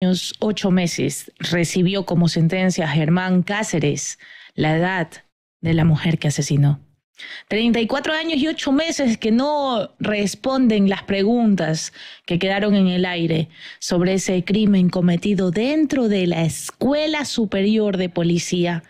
años, ocho meses recibió como sentencia Germán Cáceres la edad de la mujer que asesinó. 34 años y 8 meses que no responden las preguntas que quedaron en el aire sobre ese crimen cometido dentro de la Escuela Superior de Policía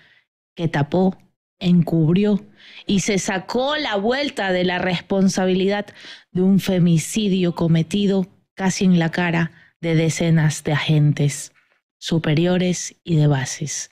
que tapó, encubrió y se sacó la vuelta de la responsabilidad de un femicidio cometido casi en la cara de decenas de agentes superiores y de bases.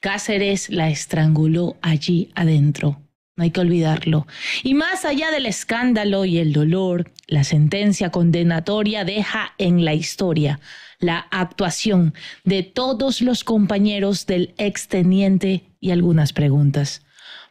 Cáceres la estranguló allí adentro no hay que olvidarlo. Y más allá del escándalo y el dolor, la sentencia condenatoria deja en la historia la actuación de todos los compañeros del exteniente y algunas preguntas.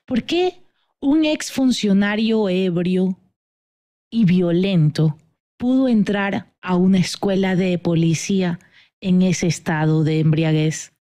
¿Por qué un exfuncionario ebrio y violento pudo entrar a una escuela de policía en ese estado de embriaguez?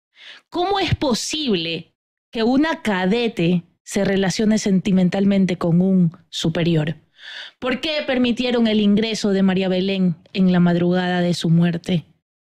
¿Cómo es posible que una cadete se relacione sentimentalmente con un superior? ¿Por qué permitieron el ingreso de María Belén en la madrugada de su muerte?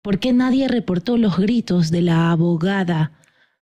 ¿Por qué nadie reportó los gritos de la abogada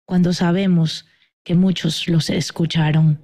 cuando sabemos que muchos los escucharon?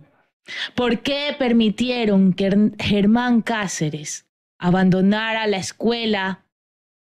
¿Por qué permitieron que Germán Cáceres abandonara la escuela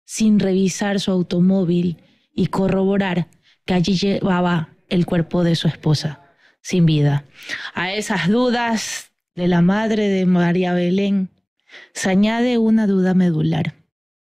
sin revisar su automóvil y corroborar que allí llevaba el cuerpo de su esposa? sin vida. A esas dudas de la madre de María Belén se añade una duda medular,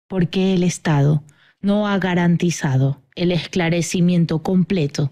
porque el Estado no ha garantizado el esclarecimiento completo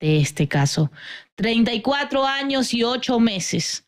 de este caso. 34 años y 8 meses,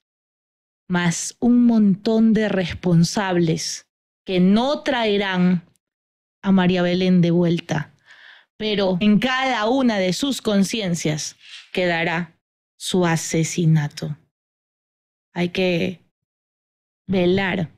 más un montón de responsables que no traerán a María Belén de vuelta, pero en cada una de sus conciencias quedará su asesinato. Hay que velar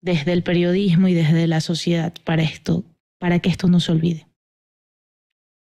desde el periodismo y desde la sociedad para esto, para que esto no se olvide.